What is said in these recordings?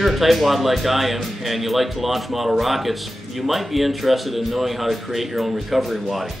you're a tightwad like I am and you like to launch model rockets, you might be interested in knowing how to create your own recovery wadding.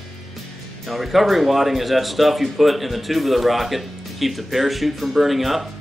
Now recovery wadding is that stuff you put in the tube of the rocket to keep the parachute from burning up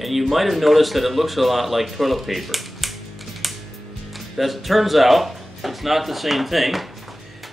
and you might have noticed that it looks a lot like toilet paper. As it turns out, it's not the same thing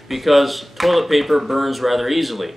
because toilet paper burns rather easily.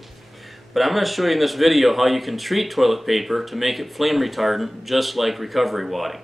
But I'm going to show you in this video how you can treat toilet paper to make it flame retardant just like recovery wadding.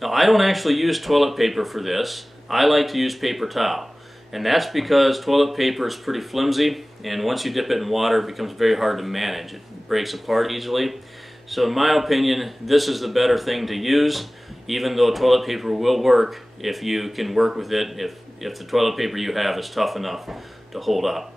Now I don't actually use toilet paper for this. I like to use paper towel. And that's because toilet paper is pretty flimsy and once you dip it in water it becomes very hard to manage. It breaks apart easily. So in my opinion this is the better thing to use even though toilet paper will work if you can work with it if, if the toilet paper you have is tough enough to hold up.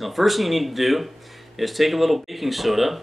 Now first thing you need to do is take a little baking soda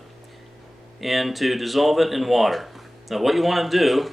and to dissolve it in water. Now what you want to do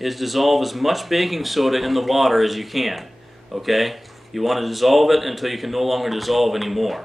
is dissolve as much baking soda in the water as you can. Okay? You want to dissolve it until you can no longer dissolve anymore.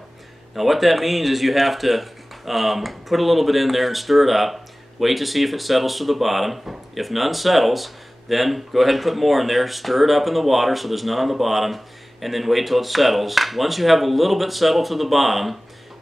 Now what that means is you have to um, put a little bit in there and stir it up. Wait to see if it settles to the bottom. If none settles, then go ahead and put more in there. Stir it up in the water so there's none on the bottom. And then wait till it settles. Once you have a little bit settled to the bottom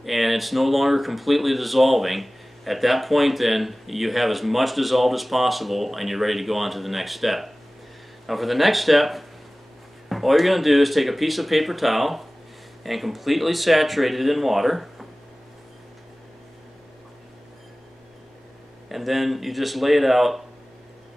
and it's no longer completely dissolving, at that point then you have as much dissolved as possible and you're ready to go on to the next step. Now for the next step, all you're going to do is take a piece of paper towel and completely saturate it in water. And then you just lay it out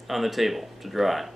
on the table to dry.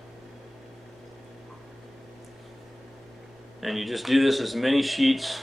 And you just do this as many sheets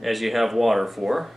as you have water for.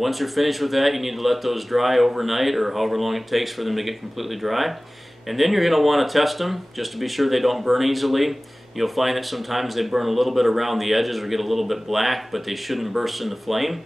Once you're finished with that, you need to let those dry overnight or however long it takes for them to get completely dry. And then you're going to want to test them just to be sure they don't burn easily. You'll find that sometimes they burn a little bit around the edges or get a little bit black, but they shouldn't burst into flame.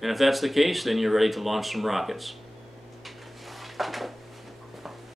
And if that's the case, then you're ready to launch some rockets.